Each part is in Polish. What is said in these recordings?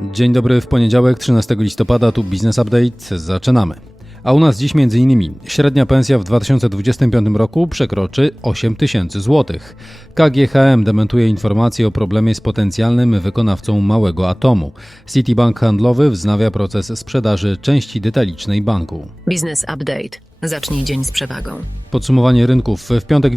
Dzień dobry w poniedziałek, 13 listopada, tu Business Update. Zaczynamy. A u nas dziś m.in. średnia pensja w 2025 roku przekroczy 8 tysięcy złotych. KGHM dementuje informacje o problemie z potencjalnym wykonawcą małego atomu. Citibank handlowy wznawia proces sprzedaży części detalicznej banku. Business Update. Zacznij dzień z przewagą. Podsumowanie rynków. W piątek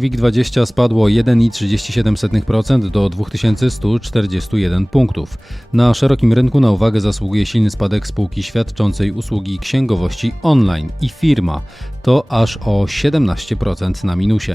WIG20 spadło 1,37% do 2141 punktów. Na szerokim rynku na uwagę zasługuje silny spadek spółki świadczącej usługi księgowości online i firma. To aż o 17% na minusie.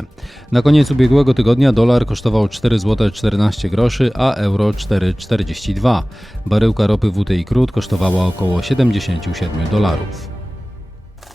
Na koniec ubiegłego tygodnia dolar kosztował 4 zł 14 groszy, a euro 4,42. Baryłka ropy WTI Crude kosztowała około 77 dolarów.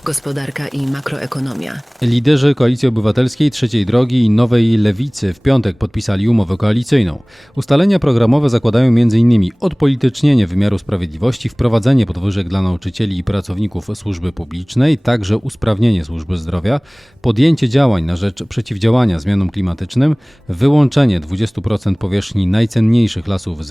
Gospodarka i makroekonomia. Liderzy Koalicji Obywatelskiej, Trzeciej Drogi i Nowej Lewicy w piątek podpisali umowę koalicyjną. Ustalenia programowe zakładają m.in. odpolitycznienie wymiaru sprawiedliwości, wprowadzenie podwyżek dla nauczycieli i pracowników służby publicznej, także usprawnienie służby zdrowia, podjęcie działań na rzecz przeciwdziałania zmianom klimatycznym, wyłączenie 20% powierzchni najcenniejszych lasów z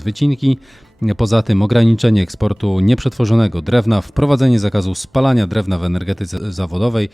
wycinki, Poza tym ograniczenie eksportu nieprzetworzonego drewna, wprowadzenie zakazu spalania drewna w energetyce zawodowej,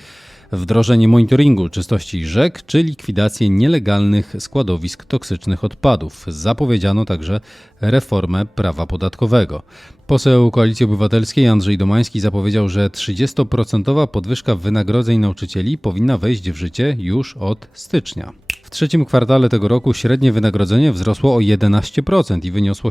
wdrożenie monitoringu czystości rzek czy likwidację nielegalnych składowisk toksycznych odpadów. Zapowiedziano także reformę prawa podatkowego. Poseł Koalicji Obywatelskiej Andrzej Domański zapowiedział, że 30% podwyżka wynagrodzeń nauczycieli powinna wejść w życie już od stycznia. Trzecim kwartale tego roku średnie wynagrodzenie wzrosło o 11% i wyniosło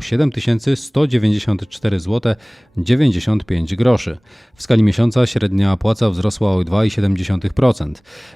7194 zł 95 groszy. W skali miesiąca średnia płaca wzrosła o 2,7%.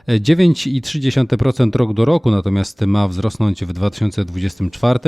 9,3% rok do roku natomiast ma wzrosnąć w 2024,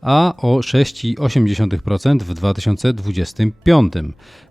a o 6,8% w 2025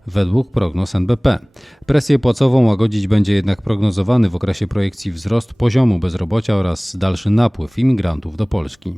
według prognoz NBP. Presję płacową łagodzić będzie jednak prognozowany w okresie projekcji wzrost poziomu bezrobocia oraz dalszy napływ imigrantów do Polski.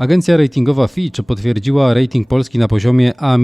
Agencja ratingowa Fitch potwierdziła rating Polski na poziomie A-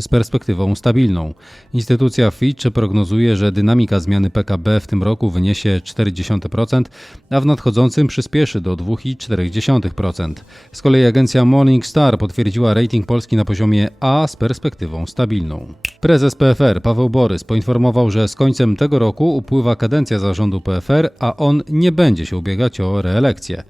z perspektywą stabilną. Instytucja Fitch prognozuje, że dynamika zmiany PKB w tym roku wyniesie 0,4%, a w nadchodzącym przyspieszy do 2,4%. Z kolei agencja Morningstar potwierdziła rating Polski na poziomie A z perspektywą stabilną. Prezes PFR Paweł Borys poinformował, że z końcem tego roku upływa kadencja zarządu PFR, a on nie będzie się ubiegać o reelekcję.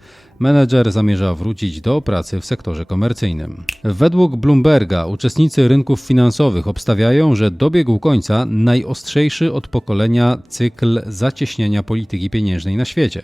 Menedżer zamierza wrócić do pracy w sektorze komercyjnym. Według Bloomberga uczestnicy rynków finansowych obstawiają, że dobiegł końca najostrzejszy od pokolenia cykl zacieśniania polityki pieniężnej na świecie.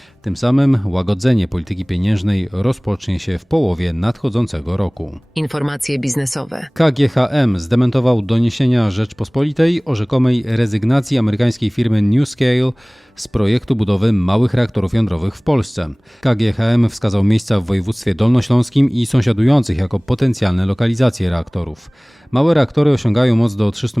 Tym samym łagodzenie polityki pieniężnej rozpocznie się w połowie nadchodzącego roku. Informacje biznesowe. KGHM zdementował doniesienia Rzeczpospolitej o rzekomej rezygnacji amerykańskiej firmy NewScale z projektu budowy małych reaktorów jądrowych w Polsce. KGHM wskazał miejsca w województwie dolnośląskim i sąsiadujących jako potencjalne lokalizacje reaktorów. Małe reaktory osiągają moc do 300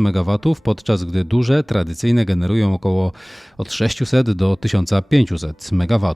MW, podczas gdy duże, tradycyjne generują około od 600 do 1500 MW.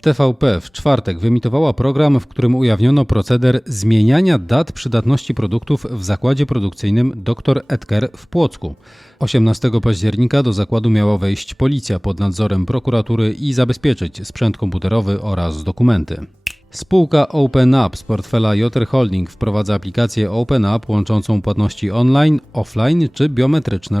TVP w czwartek wyemitowała program, w którym ujawniono proceder zmieniania dat przydatności produktów w zakładzie produkcyjnym Dr Edker w Płocku. 18 października do zakładu miała wejść policja pod nadzorem prokuratury i zabezpieczyć sprzęt komputerowy oraz dokumenty. Spółka OpenUp z portfela Jotter Holding wprowadza aplikację OpenUp łączącą płatności online, offline czy biometryczne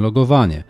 logowanie.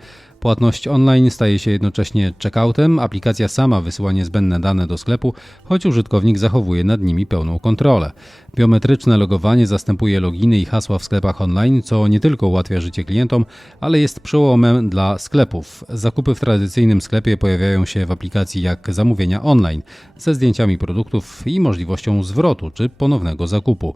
Płatność online staje się jednocześnie checkoutem, aplikacja sama wysyła niezbędne dane do sklepu, choć użytkownik zachowuje nad nimi pełną kontrolę. Biometryczne logowanie zastępuje loginy i hasła w sklepach online, co nie tylko ułatwia życie klientom, ale jest przełomem dla sklepów. Zakupy w tradycyjnym sklepie pojawiają się w aplikacji jak zamówienia online, ze zdjęciami produktów i możliwością zwrotu czy ponownego zakupu,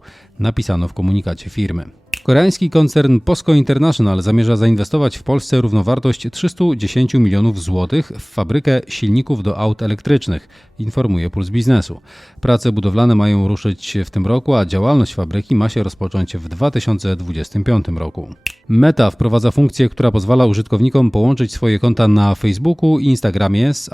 napisano w komunikacie firmy. Koreański koncern POSCO International zamierza zainwestować w Polsce równowartość 310 milionów złotych w fabrykę silników do aut elektrycznych, informuje Puls Biznesu. Prace budowlane mają ruszyć w tym roku, a działalność fabryki ma się rozpocząć w 2025 roku. Meta wprowadza funkcję, która pozwala użytkownikom połączyć swoje konta na Facebooku i Instagramie z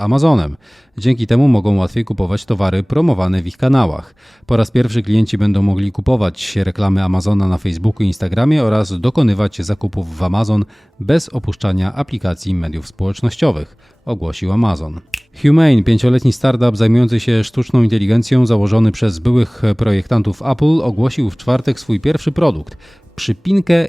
Amazonem. Dzięki temu mogą łatwiej kupować towary promowane w ich kanałach. Po raz pierwszy klienci będą mogli kupować reklamy Amazona na Facebooku i Instagramie oraz dokonywać zakupów w Amazon bez opuszczania aplikacji mediów społecznościowych, ogłosił Amazon. Humane, pięcioletni startup zajmujący się sztuczną inteligencją założony przez byłych projektantów Apple, ogłosił w czwartek swój pierwszy produkt przypinkę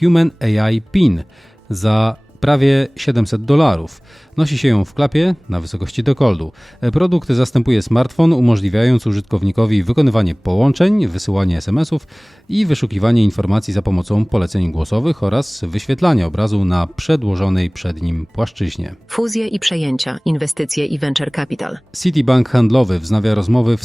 Human AI Pin za prawie 700 dolarów. Nosi się ją w klapie na wysokości dekoldu. Produkt zastępuje smartfon, umożliwiając użytkownikowi wykonywanie połączeń, wysyłanie SMS-ów i wyszukiwanie informacji za pomocą poleceń głosowych oraz wyświetlanie obrazu na przedłożonej przed nim płaszczyźnie. Fuzje i przejęcia, inwestycje i venture capital. Citibank handlowy wznawia rozmowy w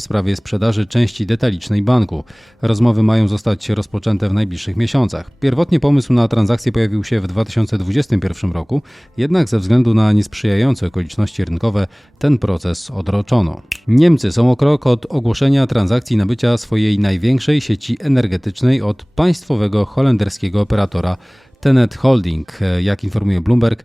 sprawie sprzedaży części detalicznej banku. Rozmowy mają zostać rozpoczęte w najbliższych miesiącach. Pierwotnie pomysł na transakcję pojawił się w 2021 roku, jednak ze względu na niesprzyjające okoliczności rynkowe ten proces odroczono. Niemcy są o krok od ogłoszenia transakcji nabycia swojej największej sieci energetycznej od państwowego holenderskiego operatora Tenet Holding. Jak informuje Bloomberg,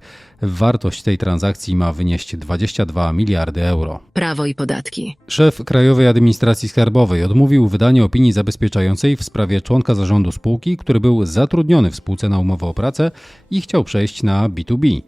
wartość tej transakcji ma wynieść 22 miliardy euro. Prawo i podatki. Szef Krajowej Administracji Skarbowej odmówił wydanie opinii zabezpieczającej w sprawie członka zarządu spółki, który był zatrudniony w spółce na umowę o pracę i chciał przejść na B2B.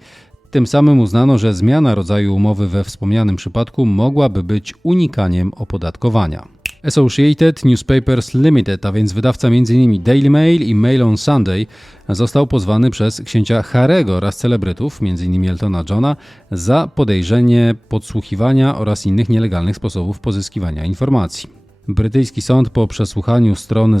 Tym samym uznano, że zmiana rodzaju umowy we wspomnianym przypadku mogłaby być unikaniem opodatkowania. Associated Newspapers Limited, a więc wydawca m.in. Daily Mail i Mail on Sunday, został pozwany przez księcia Harego oraz celebrytów, m.in. Eltona Johna, za podejrzenie podsłuchiwania oraz innych nielegalnych sposobów pozyskiwania informacji. Brytyjski sąd po przesłuchaniu stron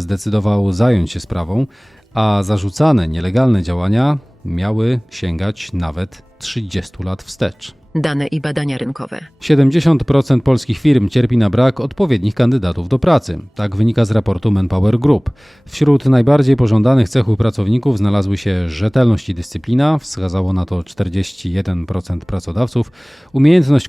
zdecydował zająć się sprawą, a zarzucane nielegalne działania miały sięgać nawet 30 lat wstecz. Dane i badania rynkowe. 70% polskich firm cierpi na brak odpowiednich kandydatów do pracy. Tak wynika z raportu Manpower Group. Wśród najbardziej pożądanych cechów pracowników znalazły się rzetelność i dyscyplina, wskazało na to 41% pracodawców, umiejętność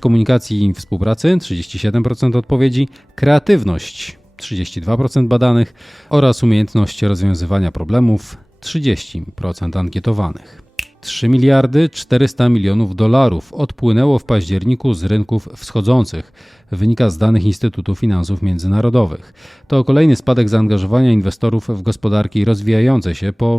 komunikacji i współpracy 37% odpowiedzi, kreatywność 32% badanych oraz umiejętność rozwiązywania problemów 30% ankietowanych. 3 miliardy 400 milionów dolarów odpłynęło w październiku z rynków wschodzących, wynika z danych Instytutu Finansów Międzynarodowych. To kolejny spadek zaangażowania inwestorów w gospodarki rozwijające się po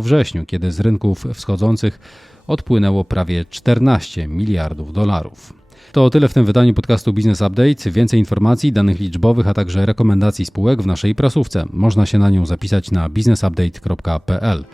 wrześniu, kiedy z rynków wschodzących odpłynęło prawie 14 miliardów dolarów. To tyle w tym wydaniu podcastu Business Update. Więcej informacji, danych liczbowych, a także rekomendacji spółek w naszej prasówce. Można się na nią zapisać na businessupdate.pl.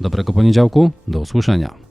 Dobrego poniedziałku, do usłyszenia.